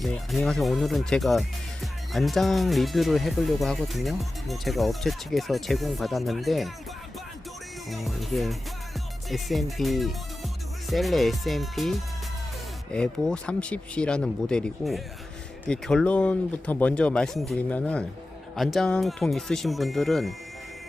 네, 안녕하세요. 오늘은 제가 안장 리뷰를 해보려고 하거든요. 제가 업체 측에서 제공받았는데, 어, 이게 SMP, 셀레 SMP 에보 30C라는 모델이고, 이 결론부터 먼저 말씀드리면은, 안장통 있으신 분들은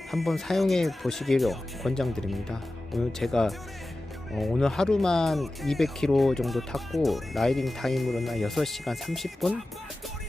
한번 사용해 보시기를 권장드립니다. 오늘 제가 어, 오늘 하루만 200km 정도 탔고 라이딩 타임으로는 6시간 30분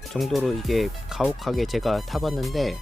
정도로 이게 가혹하게 제가 타봤는데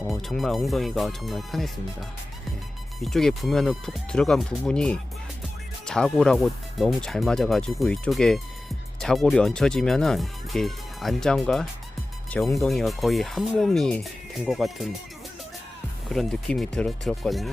어, 정말 엉덩이가 정말 편했습니다. 네. 이쪽에 보면은 푹 들어간 부분이 자골하고 너무 잘 맞아가지고 이쪽에 자골이 얹혀지면은 이게 안장과 제 엉덩이가 거의 한 몸이 된 것 같은 그런 느낌이 들, 들었거든요.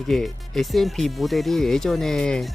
이게 SMP 모델이 예전에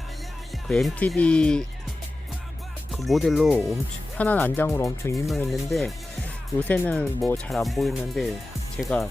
그 MTB 그 모델로 엄청 편한 안장으로 엄청 유명했는데 요새는 뭐 잘 안 보이는데 제가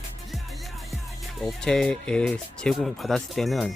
업체에 제공 받았을 때는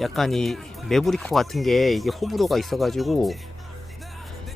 약간 이 메브리코 같은 게 이게 호불호가 있어가지고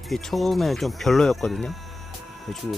이게 처음에는 좀 별로였거든요. 그래가지고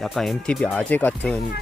약간 MTB 아재 같은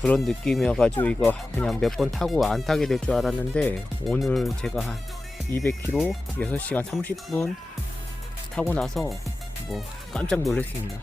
그런 느낌이어가지고 이거 그냥 몇 번 타고 안 타게 될 줄 알았는데 오늘 제가 한 200km 6시간 30분 타고 나서 뭐 깜짝 놀랐습니다.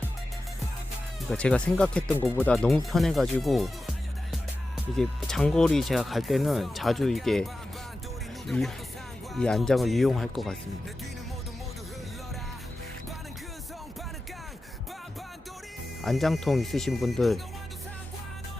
그러니까 제가 생각했던 것보다 너무 편해가지고 이게 장거리 제가 갈 때는 자주 이게 이, 이 안장을 이용할 것 같습니다. 안장통 있으신 분들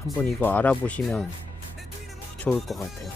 한번 이거 알아보시면 좋을 것 같아요.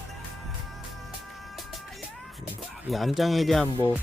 이 안장에 대한 뭐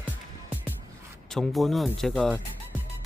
정보는 제가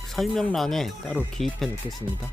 설명란에 따로 기입해 놓겠습니다.